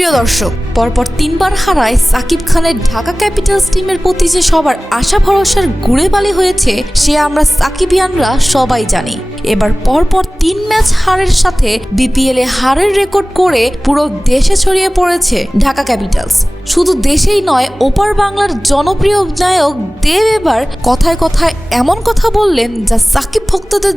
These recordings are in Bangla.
প্রিয় দর্শক, পরপর তিনবার হারায় সাকিব খানের ঢাকা ক্যাপিটালস টিমের প্রতি যে সবার আশা ভরসার গুড়ে বালি হয়েছে, সে আমরা সাকিবিয়ানরা সবাই জানি। এবার পরপর তিন ম্যাচ হারের সাথে বিপিএল এ হারের রেকর্ড করে পুরো দেশে ছড়িয়ে পড়েছে ঢাকা ক্যাপিটালস। শুধু দেশেই নয়, ওপার বাংলার জনপ্রিয় নায়ক দেব এবার কথায় কথায় এমন কথা বললেন যা সাকিব ভক্তদের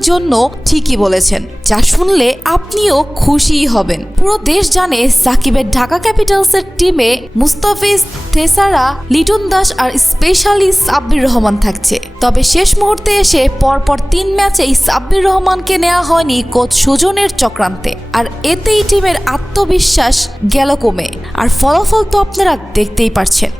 জন্য ঠিকই বলেছেন, যা শুনলে আপনিও খুশিই হবেন। পুরো দেশ জানে সাকিবের ঢাকা ক্যাপিটালসের টিমে মুস্তাফিজ, থেসারা, লিটন দাস আর স্পেশালি সাব্বির রহমান থাকছে। তবে শেষ মুহূর্তে এসে পরপর তিন ম্যাচেই সাব্বির রহমানকে নেওয়া হয়নি কোচ সুজনের চক্রান্তে। আর এতেই টিমের আত্মবিশ্বাস গেল কমে। আর ফলাফল তো আপনারা দেখতেই পারছেন।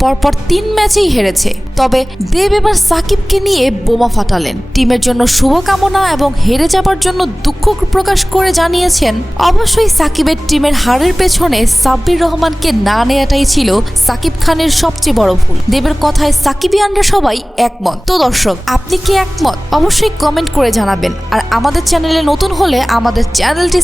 পরপর তিন ম্যাচেই হেরেছে। তবে দেব এবার সাকিবকে নিয়ে বোমা ফাটালেন। টিমের জন্য শুভকামনা এবং হেরে যাবার জন্য দুঃখ প্রকাশ করে জানিয়েছেন, অবশ্যই সাকিবের টিমের হারের পেছনে সাব্বির রহমানকে না নেওয়াটাই ছিল সাকিব খানের সবচেয়ে বড় ভুল। দেবের কথায় সাকিবিয়ানরা সবাই একমত। তো দর্শক, আপনি কি একমত? অবশ্যই কমেন্ট করে জানাবেন। আর আমাদের চ্যানেলে নতুন হলে আমাদের চ্যানেলটি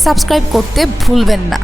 সাবস্ক্রাইব করতে ভুলবেন না।